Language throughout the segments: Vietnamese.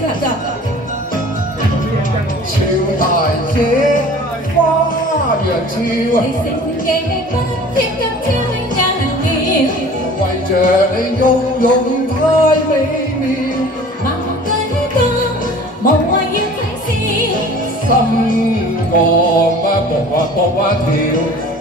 次合作。潮大姐花样俏，你成嘅不贴金超人妙，为着你拥拥太美妙，万句都无谓要睇笑，心肝啊搏啊搏啊跳，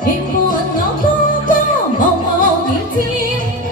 原伴我歌歌无无言招，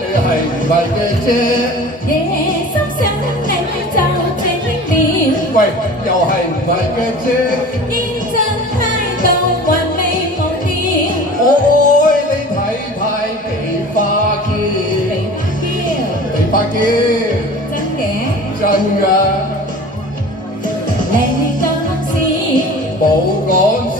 你系唔系嘅啫？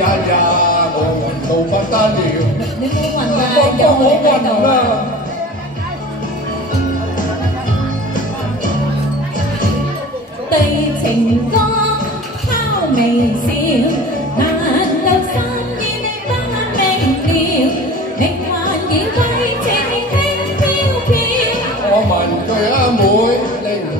呀呀，我晕到不得了，你冇晕啊，我有我你喺度啊！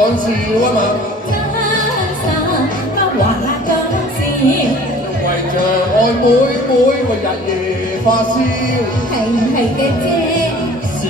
con xíu á mà. Ngoài trời ôi mũi mũi mà dạ về pha xiêu. Hay hay cái chê xì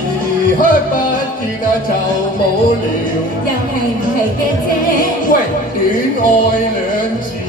hơi ba chỉ là chào mẫu liều. Dạ hay hay cái chê quay đến ôi lên chi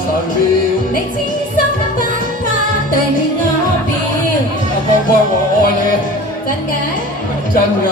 讲笑，为着爱妹妹，我日夜发烧，系唔系嘅啫？时刻不见啊就冇聊。又系唔系嘅啫？喂，恋爱两字其实神妙，你知心不怕对我表，阿芳芳我爱你，真嘅真㗎，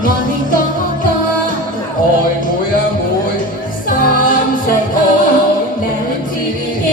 爱哥哥，爱妹啊妹，三双痛两字晓，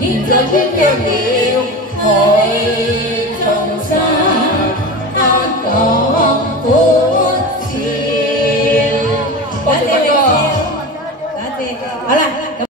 现在偏一了去。